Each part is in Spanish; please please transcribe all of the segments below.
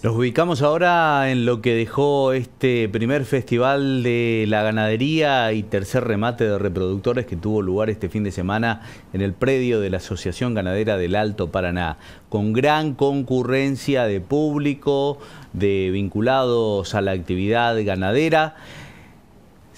Nos ubicamos ahora en lo que dejó este primer festival de la ganadería y tercer remate de reproductores que tuvo lugar este fin de semana en el predio de la Asociación Ganadera del Alto Paraná, con gran concurrencia de público, de vinculados a la actividad ganadera.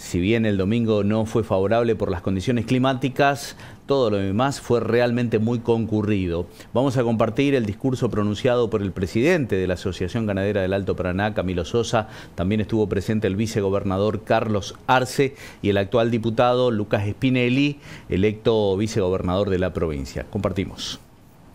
Si bien el domingo no fue favorable por las condiciones climáticas, todo lo demás fue realmente muy concurrido. Vamos a compartir el discurso pronunciado por el presidente de la Asociación Ganadera del Alto Paraná, Camilo Sosa. También estuvo presente el vicegobernador Carlos Arce y el actual diputado Lucas Spinelli, electo vicegobernador de la provincia. Compartimos.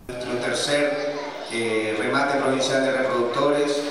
Nuestro tercer eh, remate provincial de reproductores,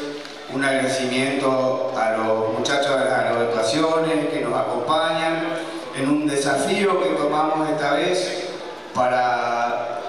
un agradecimiento a los muchachos de las agroeducaciones que acompañan en un desafío que tomamos esta vez para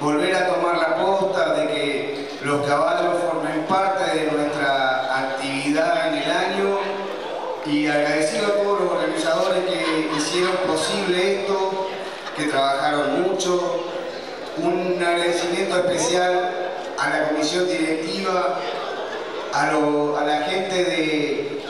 volver a tomar la posta de que los caballos formen parte de nuestra actividad en el año y agradecido a todos los organizadores que hicieron posible esto, que trabajaron mucho. Un agradecimiento especial a la comisión directiva, a, la gente de,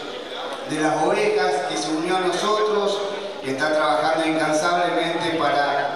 de las ovejas se unió a nosotros, que está trabajando incansablemente para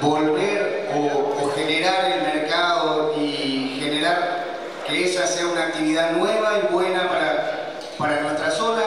volver o, generar el mercado y generar que esa sea una actividad nueva y buena para, para nuestra zona,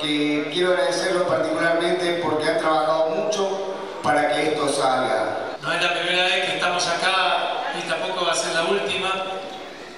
que quiero agradecerlos particularmente porque han trabajado mucho para que esto salga. No es la primera vez que estamos acá y tampoco va a ser la última,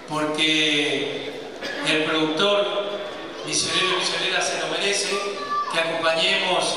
porque el productor misionero y misionera se lo merece, que acompañemos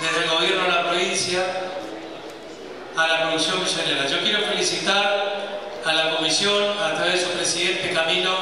desde el gobierno de la provincia a la producción misionera. Yo quiero felicitar a la comisión a través de su presidente Camilo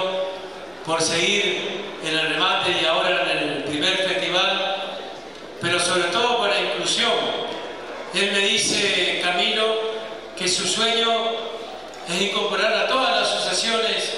por seguir en el remate y ahora en el primer festival, pero sobre todo por la inclusión. Él me dice, Camilo, que su sueño es incorporar a todas las asociaciones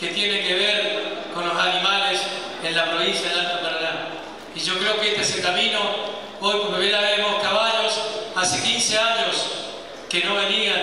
que tienen que ver con los animales en la provincia de Alto Paraná. Y yo creo que este es el camino Hoy por primera vemos caballos, hace 15 años que no venían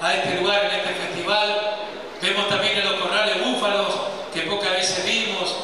a este lugar, en este festival. Vemos también en los corrales búfalos, que pocas veces vimos.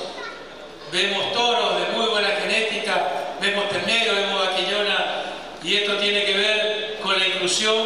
Vemos toros de muy buena genética, vemos ternero, vemos vaquillona, y esto tiene que ver con la inclusión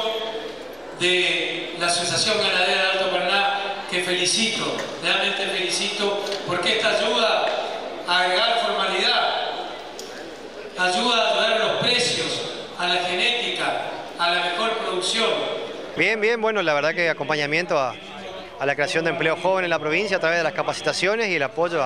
de la Asociación Ganadera de Alto Paraná, que felicito, realmente felicito, porque esta ayuda a agregar formalidad, ayuda a la genética, a la mejor producción. Bien, bien, bueno, la verdad que acompañamiento a, la creación de empleo joven en la provincia a través de las capacitaciones y el apoyo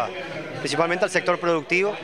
principalmente al sector productivo.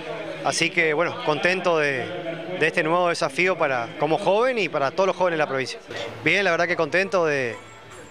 Así que, bueno, contento de, este nuevo desafío para, como joven y para todos los jóvenes de la provincia. Bien, la verdad que contento de,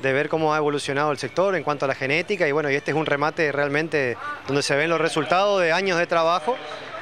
ver cómo ha evolucionado el sector en cuanto a la genética y bueno, y este es un remate realmente donde se ven los resultados de años de trabajo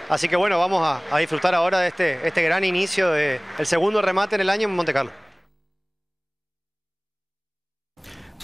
Así que bueno, vamos a, disfrutar ahora de este, este gran inicio del segundo remate en el año en Monte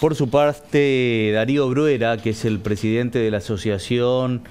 Por su parte, Darío Bruera, que es el presidente de la asociación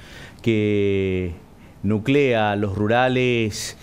que nuclea a los rurales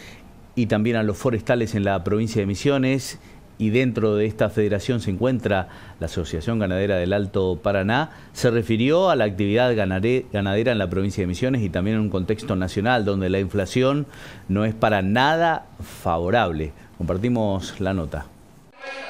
y también a los forestales en la provincia de Misiones, y dentro de esta federación se encuentra la Asociación Ganadera del Alto Paraná, se refirió a la actividad ganadera en la provincia de Misiones y también en un contexto nacional donde la inflación no es para nada favorable. Compartimos la nota.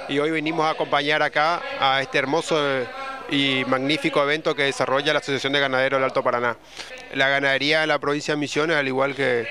Y hoy venimos a acompañar acá a este hermoso y magnífico evento que desarrolla la Asociación de Ganaderos del Alto Paraná. La ganadería en la provincia de Misiones, al igual que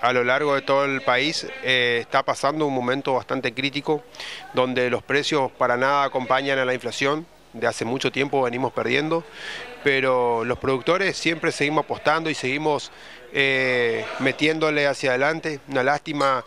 a lo largo de todo el país eh, está pasando un momento bastante crítico donde los precios para nada acompañan a la inflación. De hace mucho tiempo venimos perdiendo, pero los productores siempre seguimos apostando y seguimos eh, metiéndole hacia adelante. Una lástima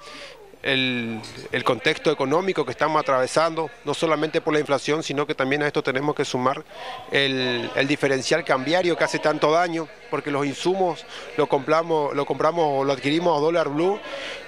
el, contexto económico que estamos atravesando, no solamente por la inflación, sino que también a esto tenemos que sumar el, diferencial cambiario que hace tanto daño, porque los insumos lo compramos, lo compramos o lo adquirimos a dólar blue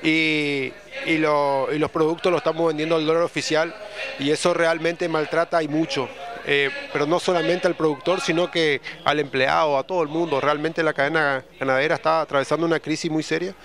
y, y, los productos los estamos vendiendo al dólar oficial y eso realmente maltrata y mucho eh, pero no solamente al productor, sino que al empleado, a todo el mundo. Realmente la cadena ganadera está atravesando una crisis muy seria,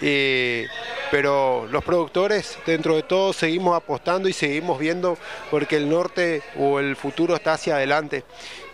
eh, pero los productores dentro de todo seguimos apostando y seguimos viendo porque el norte o el futuro está hacia adelante.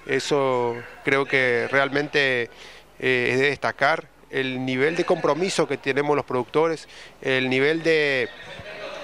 Eso creo que realmente eh, es de destacar el nivel de compromiso que tenemos los productores, el nivel de,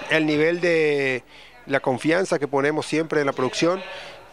el nivel de la confianza que ponemos siempre en la producción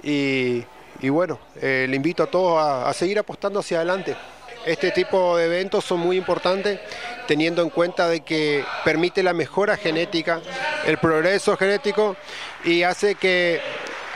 y, bueno, eh, le invito a todos a, seguir apostando hacia adelante. Este tipo de eventos son muy importantes teniendo en cuenta de que permite la mejora genética, el progreso genético y hace que,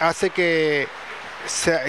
hace que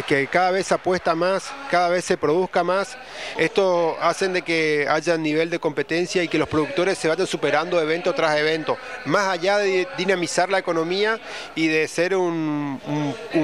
que cada vez apuesta más, cada vez se produzca más. Esto hacen de que haya nivel de competencia y que los productores se vayan superando evento tras evento, más allá de dinamizar la economía y de ser un,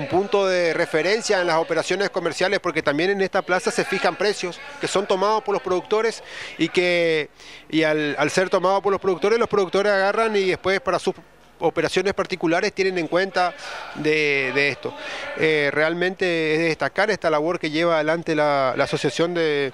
punto de referencia en las operaciones comerciales, porque también en esta plaza se fijan precios que son tomados por los productores y que y al, al ser tomados por los productores, los productores agarran y después para sus operaciones particulares tienen en cuenta de, esto. Eh, realmente es de destacar esta labor que lleva adelante la, Asociación de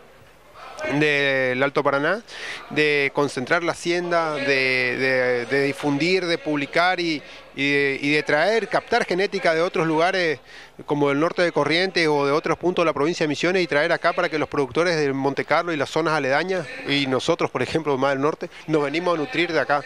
del Alto Paraná, de concentrar la hacienda, de, difundir, de publicar y, de, traer, captar genética de otros lugares como el norte de Corrientes o de otros puntos de la provincia de Misiones y traer acá para que los productores de Monte Carlo y las zonas aledañas y nosotros, por ejemplo, más del norte, nos venimos a nutrir de acá.